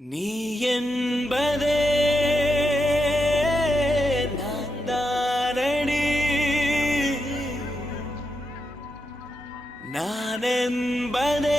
நீ என்பதே நான் நான் என்பதே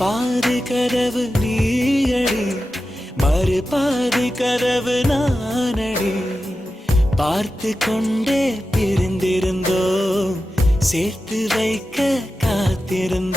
பாதி கதவு நீயடி. மறு பாதி கதவு நானடி. பார்த்து கொண்டே பிரிந்திருந்தோ சேர்த்து வைக்க காத்திருந்தோம்.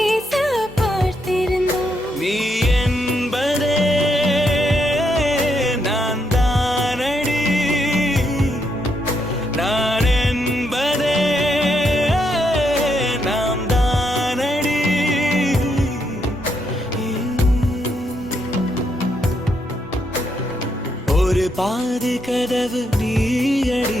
ஒரு பாதி கதவு நீயடி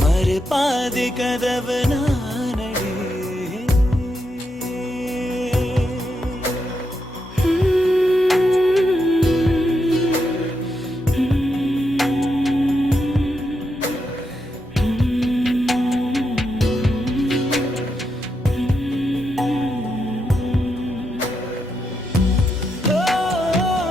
மறு பாதி கதவு நானடி.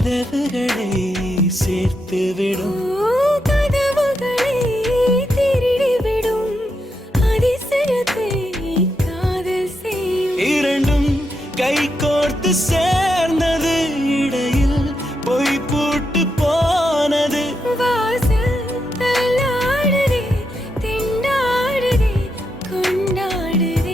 கதவுகளை சேர்த்து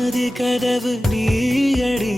பாதி கதவு நீயடி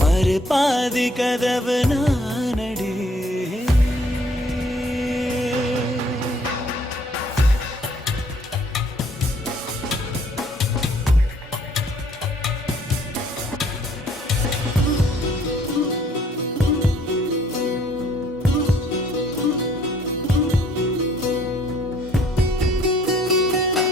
மறு பாதி கதவு நானடி.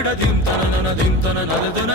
దిడ దిం తన నన దిం తన నలదన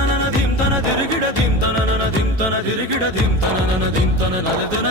నన దిం తన దిరిగిడ నన దిం తన దిరిగిడ నన నలదన